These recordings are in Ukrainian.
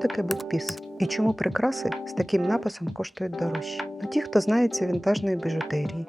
таке букпіс і чому прикраси з таким написом коштують дорожче? Ну, ті, хто знається вінтажної біжутерії,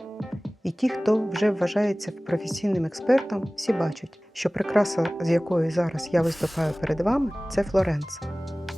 і ті, хто вже вважається професійним експертом, всі бачать, що прикраса, з якою зараз я виступаю перед вами, це Флоренц.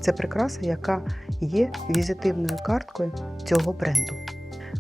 Це прикраса, яка є візитивною карткою цього бренду.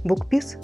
Букпіс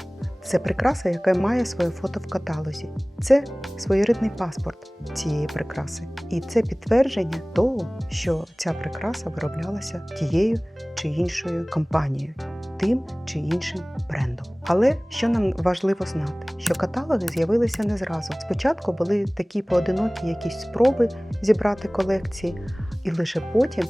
це прикраса, яка має своє фото в каталозі. Це своєрідний паспорт цієї прикраси. І це підтвердження того, що ця прикраса вироблялася тією чи іншою компанією, тим чи іншим брендом. Але що нам важливо знати, що каталоги з'явилися не зразу. Спочатку були такі поодинокі якісь спроби зібрати колекції, і лише потім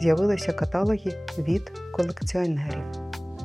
з'явилися каталоги від колекціонерів.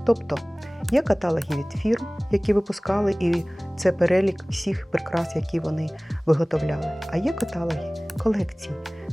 Тобто є каталоги від фірм, які випускали, і це перелік всіх прикрас, які вони виготовляли. А є каталоги колекцій,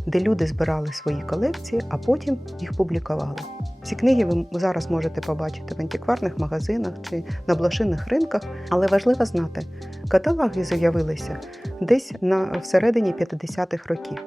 де люди збирали свої колекції, а потім їх публікували. Ці книги ви зараз можете побачити в антикварних магазинах чи на блошиних ринках, але важливо знати, каталоги з'явилися десь на всередині 50-х років.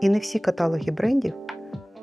І не всі каталоги брендів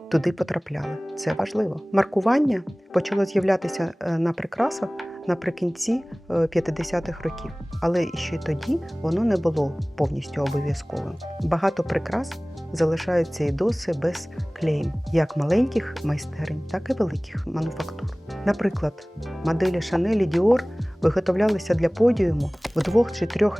туди потрапляли. Це важливо. Маркування почало з'являтися е, на прикрасах наприкінці е, 50-х років, але ще тоді воно не було повністю обов'язковим. Багато прикрас залишаються і досі без клейм, як маленьких майстерень, так і великих мануфактур. Наприклад, моделі Chanel і Dior виготовлялися для подіуму в двох чи трьох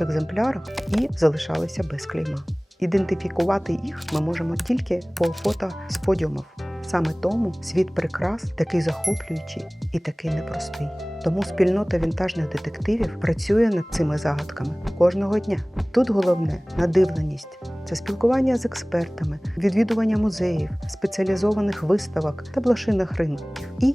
екземплярах і залишалися без клейма. Ідентифікувати їх ми можемо тільки по фото з подіумів. Саме тому світ прикрас такий захоплюючий і такий непростий. Тому спільнота вінтажних детективів працює над цими загадками кожного дня. Тут головне надивленість. Це спілкування з експертами, відвідування музеїв, спеціалізованих виставок та блошиних ринків і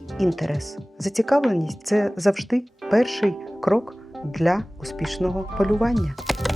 інтерес. Зацікавленість це завжди перший крок для успішного полювання.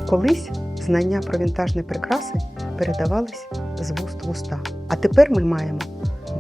Колись знання про вінтажні прикраси передавались з вуст в уста. А тепер ми маємо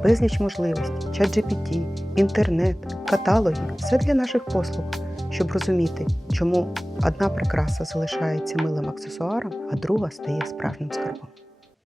безліч можливостей, чат GPT, інтернет, каталоги все для наших послуг, щоб розуміти, чому одна прикраса залишається милим аксесуаром, а друга стає справжнім скарбом.